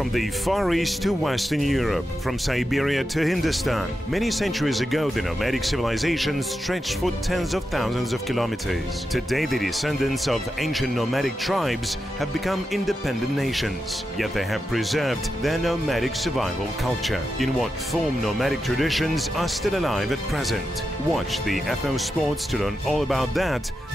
From the Far East to Western Europe, from Siberia to Hindustan, many centuries ago the nomadic civilization stretched for tens of thousands of kilometers. Today the descendants of ancient nomadic tribes have become independent nations, yet they have preserved their nomadic survival culture. In what form nomadic traditions are still alive at present? Watch the Ethno Sports to learn all about that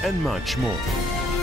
and much more.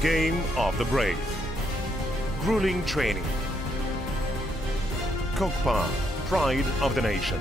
Game of the Brave. Grueling training. Kokpa, pride of the nation.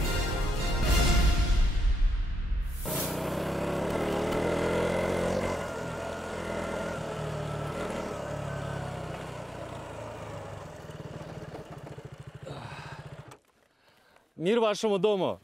Мир вашему дому!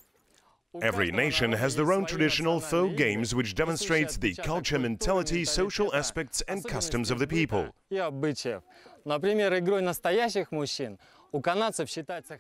Every nation has their own traditional folk games which demonstrates the culture, mentality, social aspects and customs of the people.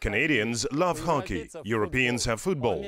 Canadians love hockey, Europeans have football,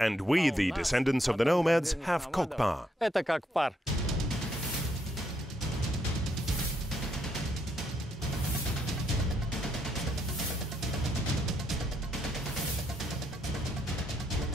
and we, the descendants of the nomads, have kokpa.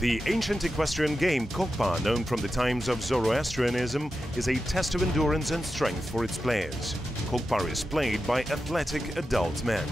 The ancient equestrian game kokpa, known from the times of Zoroastrianism, is a test of endurance and strength for its players. Kokpa is played by athletic adult men.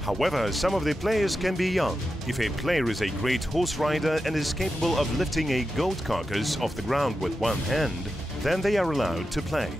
However, some of the players can be young. If a player is a great horse rider and is capable of lifting a goat carcass off the ground with one hand, then they are allowed to play.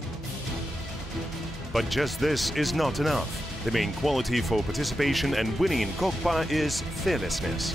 But just this is not enough. The main quality for participation and winning in Kokpa is fearlessness.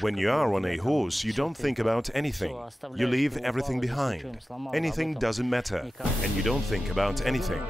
When you are on a horse, you don't think about anything. You leave everything behind. Anything doesn't matter, and you don't think about anything.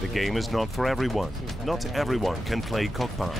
The game is not for everyone. Not everyone can play kokpar.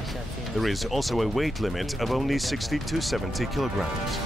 There is also a weight limit of only 60 to 70 kilograms.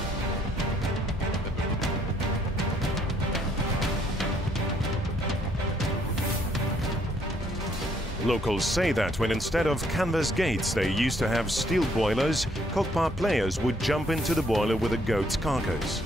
Locals say that when instead of canvas gates they used to have steel boilers, Kokpa players would jump into the boiler with a goat's carcass.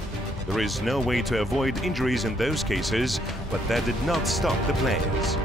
There is no way to avoid injuries in those cases, but that did not stop the players.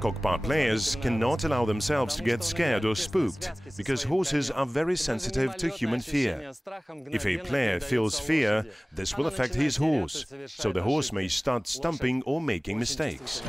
Kokpar players cannot allow themselves to get scared or spooked, because horses are very sensitive to human fear. If a player feels fear, this will affect his horse, so the horse may start stumping or making mistakes.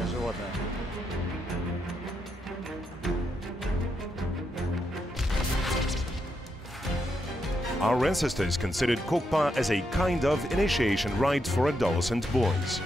Our ancestors considered Kokpa as a kind of initiation rite for adolescent boys.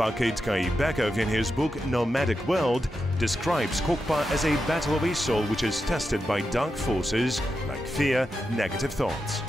Bakit Kaibekov in his book Nomadic World describes Kokpa as a battle of a soul which is tested by dark forces like fear, negative thoughts.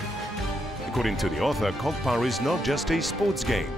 According to the author, Kokpa is not just a sports game.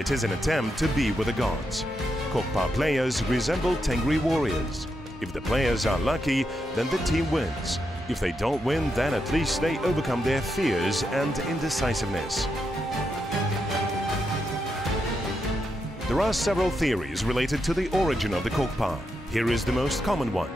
It is an attempt to be with the gods. Kokpa players resemble Tengri warriors. If the players are lucky, then the team wins. If they don't win, then at least they overcome their fears and indecisiveness. There are several theories related to the origin of the kokpa. Here is the most common one.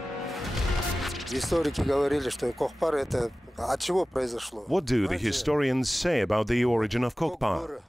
What do the historians say about the origin of kokpa?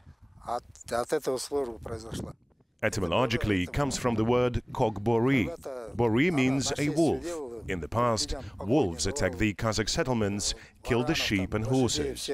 Etymologically comes from the word kogbori. Bori means a wolf. In the past, wolves attacked the Kazakh settlements, killed the sheep and horses.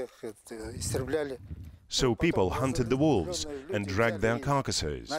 So people hunted the wolves and dragged their carcasses.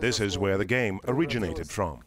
This is where the game originated from.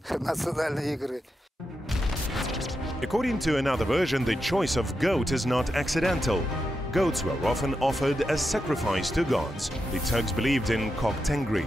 According to another version, the choice of goat is not accidental. Goats were often offered as sacrifice to gods. The Turks believed in Koktengri.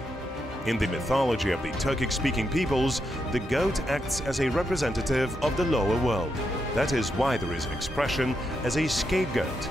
In the mythology of the Turkic-speaking peoples, the goat acts as a representative of the lower world. That is why there is an expression as a scapegoat.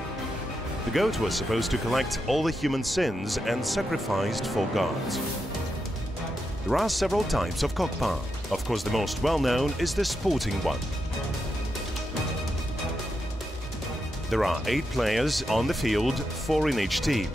The goat was supposed to collect all the human sins and sacrificed for gods. There are several types of kokpa. Of course, the most well-known is the sporting one. There are eight players on the field, four in each team.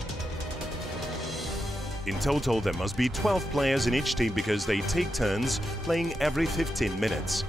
In total, there must be 12 players in each team because they take turns playing every 15 minutes.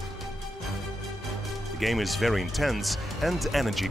The game is very intense and energy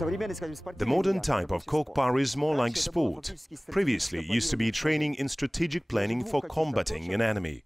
The modern type of kokpar is more like sport. Previously, it used to be training in strategic planning for combating an enemy.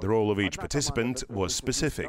The role of each participant was specific.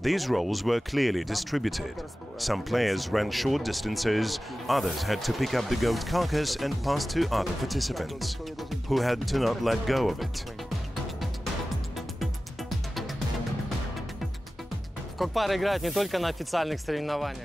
These roles were clearly distributed. Some players ran short distances, others had to pick up the goat carcass and pass to other participants, who had to not let go of it.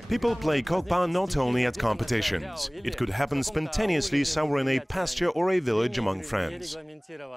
People play kokpa not only at competitions. It could happen spontaneously somewhere in a pasture or a village among friends.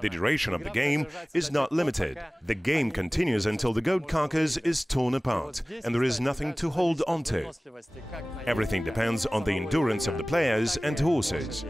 The duration of the game is not limited. The game continues until the goat carcass is torn apart and there is nothing to hold onto. Everything depends on the endurance of the players and horses.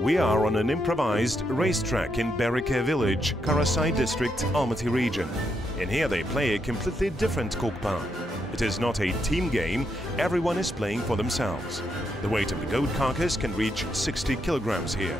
We are on an improvised racetrack in Berike village, Karasai district, Almaty region. In here they play a completely different kokpa. It is not a team game, everyone is playing for themselves. The weight of the goat carcass can reach 60 kilograms here.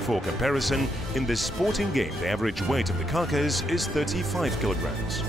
For comparison, in this sporting game the average weight of the carcass is 35 kilograms.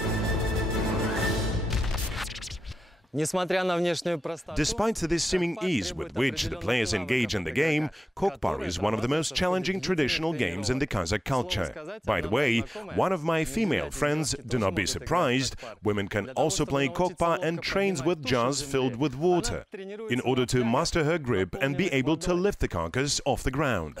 Despite the seeming ease with which the players engage in the game, Kokpar is one of the most challenging traditional games in the Kazakh culture. By the way, one of my female friends, do not be surprised, women can also play Kokpar and trains with jars filled with water in order to master her grip and be able to lift the carcass off the ground.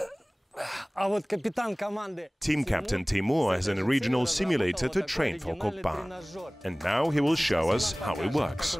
Team captain Timur has an original simulator to train for Kokpa. And now he will show us how it works.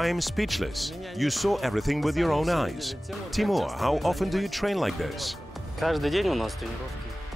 I'm speechless. You saw everything with your own eyes. Timur, how often do you train like this?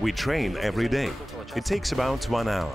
We train every day. It takes about one hour.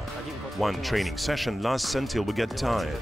One training session lasts until we get tired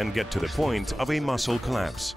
and get to the point of a muscle collapse.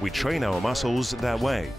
We train our muscles that way.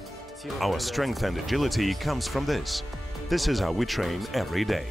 Our strength and agility comes from this. This is how we train every day.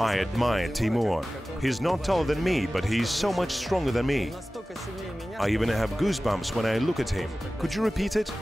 I admire Timur. He's not taller than me, but he's so much stronger than me. I even have goosebumps when I look at him. Could you repeat it?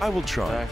I will try.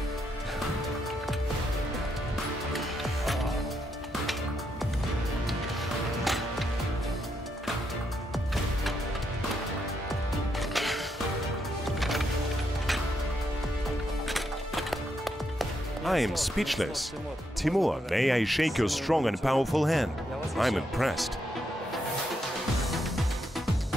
I am speechless. Timur, may I shake your strong and powerful hand? I'm impressed.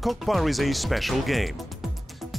Kokpar is a special game.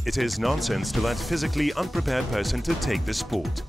It is nonsense to let physically unprepared person to take the sport.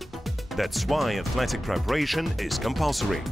That's why athletic preparation is compulsory.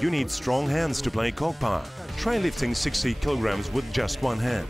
You need strong hands to play kokpa. Try lifting 60 kilograms with just one hand.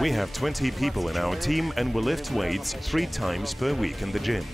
We have 20 people in our team and we lift weights three times per week in the gym.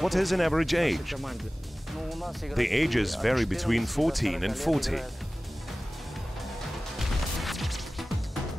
What is an average age? The ages vary between 14 and 40.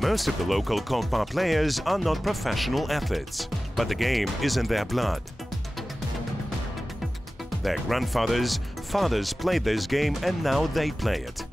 Most of the local Kokpa players are not professional athletes, but the game is in their blood. Their grandfathers, fathers played this game and now they play it.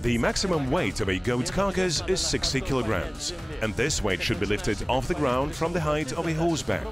The maximum weight of a goat's carcass is 60 kilograms, and this weight should be lifted off the ground from the height of a horseback.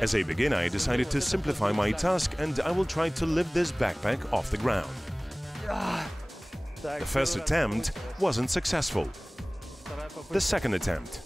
As a beginner, I decided to simplify my task and I will try to lift this backpack off the ground. The first attempt wasn't successful. The second attempt.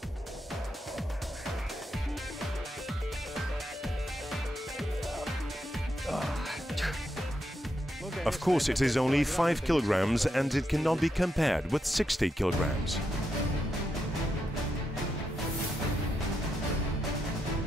Of course, it is only 5 kilograms and it cannot be compared with 60 kilograms.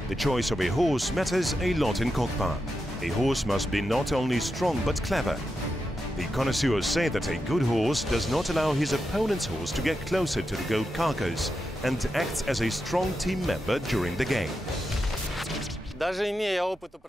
The choice of a horse matters a lot in Kokpa. A horse must be not only strong but clever, the connoisseurs say that a good horse does not allow his opponent's horse to get closer to the goat carcass and acts as a strong team member during the game.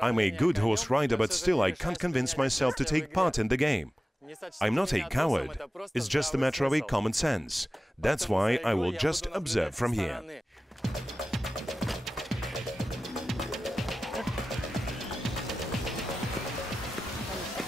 I'm a good horse rider, but still I can't convince myself to take part in the game. I'm not a coward, it's just a matter of a common sense. That's why I will just observe from here.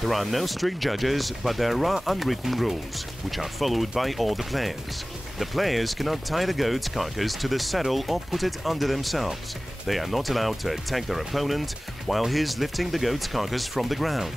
There are no strict judges, but there are unwritten rules, which are followed by all the players. The players cannot tie the goat's carcass to the saddle or put it under themselves. They are not allowed to attack their opponent while he is lifting the goat's carcass from the ground.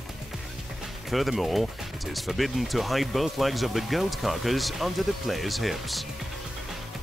Furthermore, it is forbidden to hide both legs of the goat carcass under the player's hips.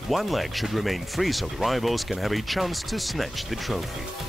One leg should remain free so the rivals can have a chance to snatch the trophy.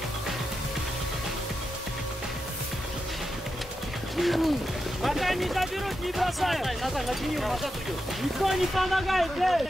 Пока не заберут, не бросаем. Никто не помогает, эй!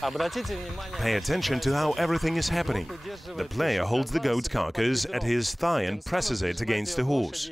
Обратите внимание, Pay attention to how everything is happening. The player holds the goat's carcass at his thigh and presses it against the horse.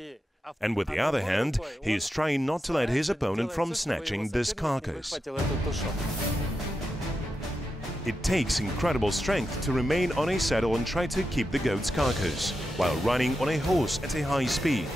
And with the other hand, he is trying not to let his opponent from snatching this carcass. It takes incredible strength to remain on a saddle and try to keep the goat's carcass, while running on a horse at a high speed.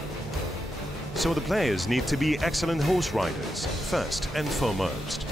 So the players need to be excellent horse riders, first and foremost.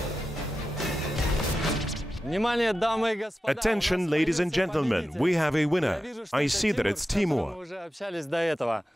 Attention, ladies and gentlemen, we have a winner. I see that it's Timur.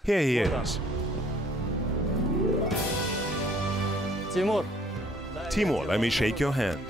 Here he is. Timur. Timur, let me shake your hand.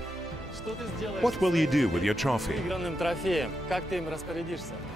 What will you do with your trophy?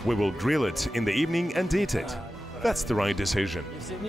We will grill it in the evening and eat it. That's the right decision.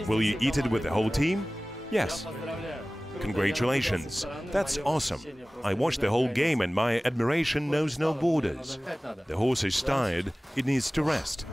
Will you eat it with the whole team? Yes. Congratulations. That's awesome. I watched the whole game and my admiration knows no borders. The horse is tired, it needs to rest.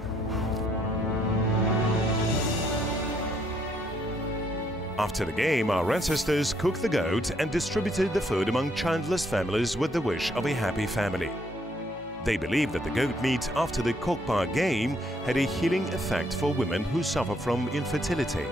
After the game, our ancestors cooked the goat and distributed the food among childless families with the wish of a happy family. They believe that the goat meat after the Kokpa game had a healing effect for women who suffer from infertility.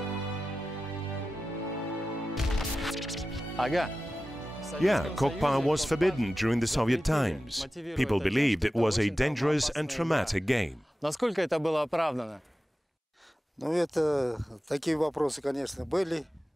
Yeah, kokpa was forbidden during the Soviet times. People believed it was a dangerous and traumatic game.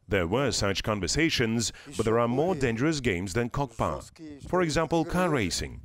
There were such conversations, but there are more dangerous games than kokpa. For example, car racing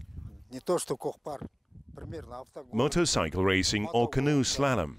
motorcycle racing or canoe slalom.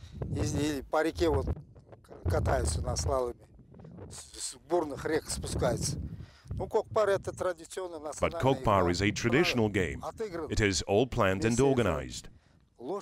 But kokpar is a traditional game. It is all planned and organized.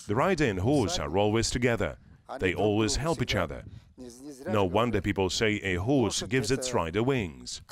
The rider and horse are always together. They always help each other. No wonder people say a horse gives its rider wings.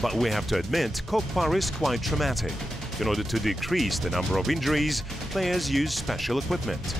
But we have to admit, Kokpa is quite traumatic. In order to decrease the number of injuries, players use special equipment.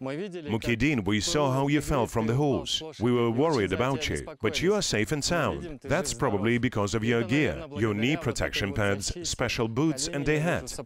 Mukidin, we saw how you fell from the horse. We were worried about you, but you are safe and sound. That's probably because of your gear, your knee protection pads, special boots and a hat.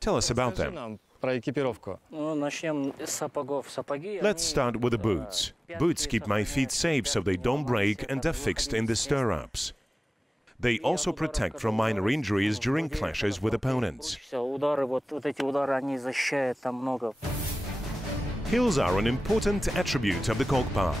Tell us about them нам про экипировку. Ну, начнем с сапогов. Сапоги, Let's они, start with the э, boots. пятки Boots keep my feet safe so they don't break сохраняют and are fixed in the stirrups. They also protect from minor injuries during clashes with opponents. Всё, удары, вот, вот эти удары, они защищают там много. Heels are an important attribute of the Kokpa.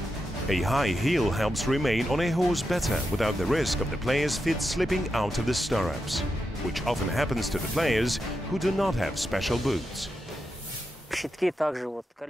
A high heel helps remain on a horse better without the risk of the player's feet slipping out of the stirrups, which often happens to the players who do not have special boots.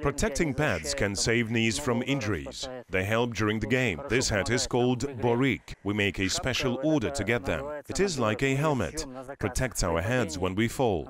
Protecting pads can save knees from injuries. They help during the game. This hat is called borik. We make a special order to get them. It is like a helmet. Protects our heads when we fall.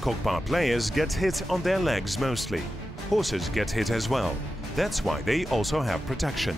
Kokpa players get hit on their legs mostly. Horses get hit as well. That's why they also have protection.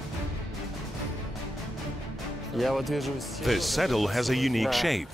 This saddle has a unique shape.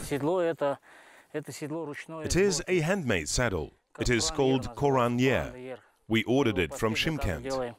It is a handmade saddle. It is called Koranier. We ordered it from Shimkent.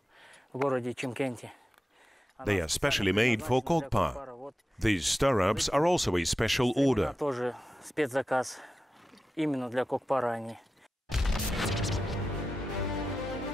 They are specially made for Kogpa. These stirrups are also a special order.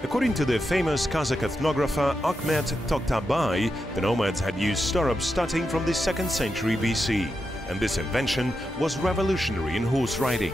According to the famous Kazakh ethnographer Akhmet Toktabay, the nomads had used stirrups starting from the 2nd century BC, and this invention was revolutionary in horse riding.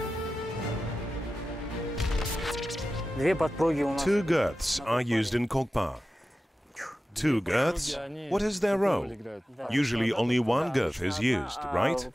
Two girths are used in Kokpa. Two girths? What is their role? Usually only one girth is used, right?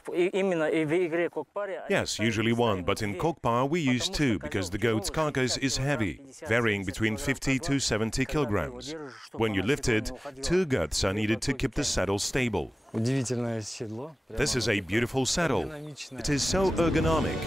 Yes, usually one, but in Kokpa we use two because the goat's carcass is heavy, varying between 50 to 70 kilograms. When you lift it, two girths are needed to keep the saddle stable. This is a beautiful saddle. It is so ergonomic.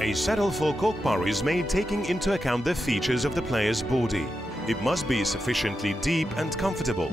A saddle for Kokpar is made taking into account the features of the player's body. It must be sufficiently deep and comfortable.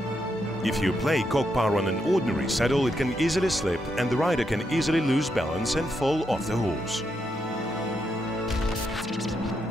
If you play Kokpar on an ordinary saddle, it can easily slip and the rider can easily lose balance and fall off the horse.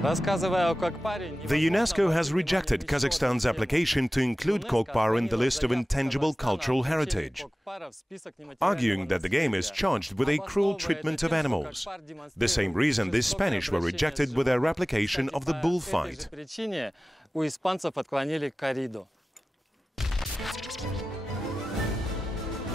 The UNESCO has rejected Kazakhstan's application to include Kokpar in the list of intangible cultural heritage, arguing that the game is charged with a cruel treatment of animals. The same reason the Spanish were rejected with their application of the bullfight.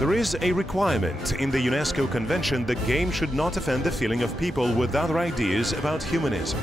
There is a requirement in the UNESCO Convention that game should not offend the feeling of people with other ideas about humanism.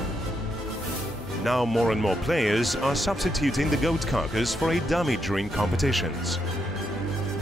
Now more and more players are substituting the goat carcass for a dummy during competitions.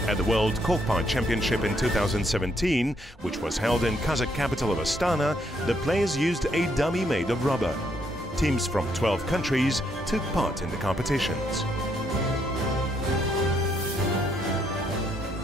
At the World Kokpar Championship in 2017, which was held in Kazakh capital of Astana, the players used a dummy made of rubber. Teams from 12 countries took part in the competitions.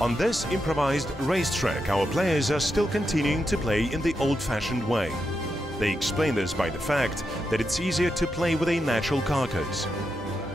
On this improvised racetrack, our players are still continuing to play in the old-fashioned way. They explain this by the fact that it's easier to play with a natural carcass.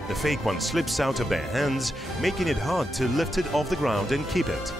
The fake one slips out of their hands, making it hard to lift it off the ground and keep it.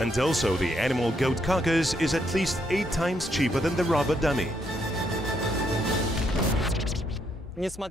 And also, the animal goat carcass is at least eight times cheaper than the rubber dummy.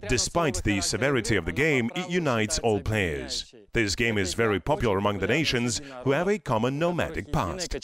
Despite the severity of the game, it unites all players. This game is very popular among the nations who have a common nomadic past.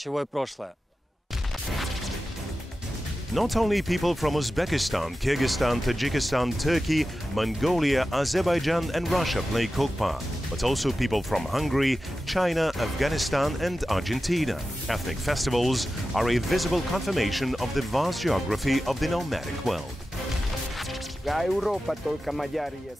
Not only people from Uzbekistan, Kyrgyzstan, Tajikistan, Turkey, Mongolia, Azerbaijan and Russia play Kokpa, but also people from Hungary, China, Afghanistan and Argentina. Ethnic festivals are a visible confirmation of the vast geography of the nomadic world.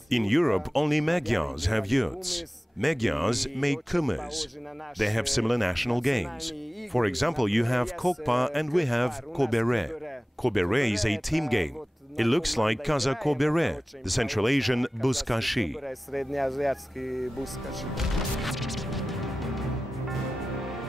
In Europe, only Magyars have yurts. Magyars make kumas. They have similar national games. For example, you have Kokpa and we have Kobere. Kobere is a team game. It looks like Kazakh Kobere, the Central Asian Buzkashi.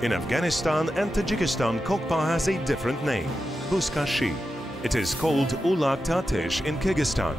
In Afghanistan and Tajikistan, Kokpa has a different name, Buzkashi. It is called Ulak Tartysh in Kyrgyzstan.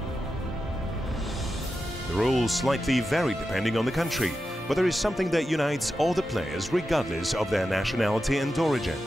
The rules slightly vary depending on the country, but there is something that unites all the players regardless of their nationality and origin.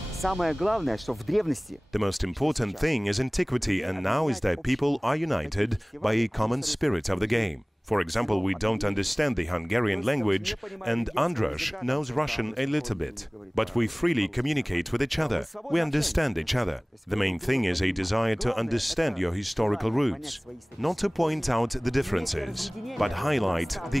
The most important thing is antiquity, and now is that people are united by a common spirit of the game. For example, we don't understand the Hungarian language and Andras knows Russian a little bit. But we freely communicate with each other. We understand each other. The main thing is a desire to understand your historical roots. Not to point out the differences, but highlight the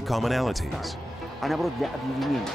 commonalities. а наоборот для объединения.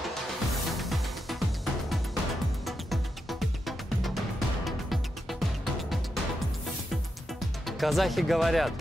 Казахи говорят,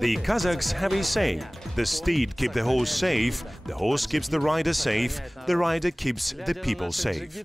the Kazakhs have a saying, the steed keeps the horse safe, the horse keeps the rider safe, the rider keeps the people safe.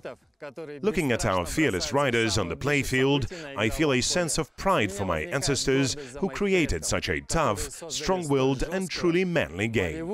Looking at our fearless riders on the playfield, I feel a sense of pride for my ancestors who created such a tough, strong-willed and truly manly game.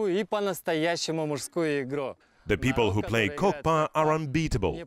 The people who play kokpa are unbeatable.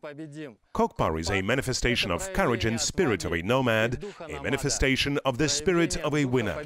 Kokpa is a manifestation of courage and spirit of a nomad, a manifestation of the spirit of a winner.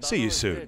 See you soon.